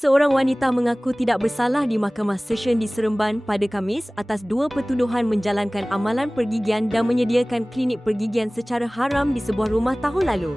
Seorang wanita mengaku tidak bersalah di Mahkamah Session di Seremban pada Khamis atas dua pertuduhan menjalankan amalan pergigian dan menyediakan klinik pergigian secara haram di sebuah rumah tahun lalu.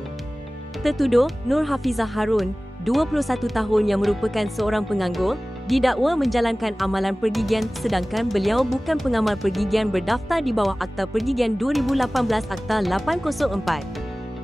Tertuduh, Nur Hafizah Harun, 21 tahun yang merupakan seorang penganggur, didakwa menjalankan amalan pergigian sedangkan beliau bukan pengamal pergigian berdaftar di bawah Akta Pergigian 2018 Akta 804.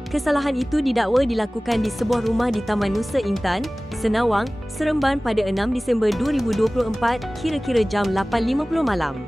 Kesalahan itu didakwa dilakukan di sebuah rumah di Taman Nusa Intan, Senawang, Seremban pada 6 Disember 2024 kira-kira jam 8.50 malam.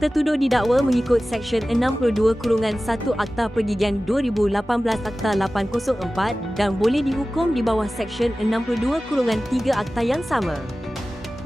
Tertuduh didakwa mengikut Seksyen 62 Kurungan 1 Akta Pergigian 2018 Akta 804 dan boleh dihukum di bawah Seksyen 62 Kurungan 3 Akta yang sama.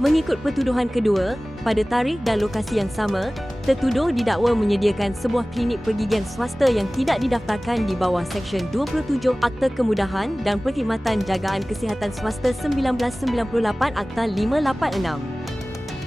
Mengikut pertuduhan kedua, pada tarikh dan lokasi yang sama, tertuduh didakwa menyediakan sebuah klinik pergigian swasta yang tidak didaftarkan di bawah Seksyen 27 Akta Kemudahan dan Perkhidmatan Jagaan Kesihatan Swasta 1998 Akta 586.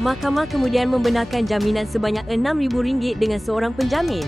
Mahkamah kemudian membenarkan jaminan sebanyak RM6,000 dengan seorang penjamin.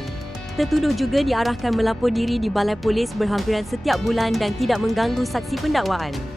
Tertuduh juga diarahkan melapor diri di balai polis berhampiran setiap bulan dan tidak mengganggu saksi pendakwaan.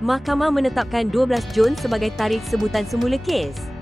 Mahkamah menetapkan 12 Jun sebagai tarikh sebutan semula kes.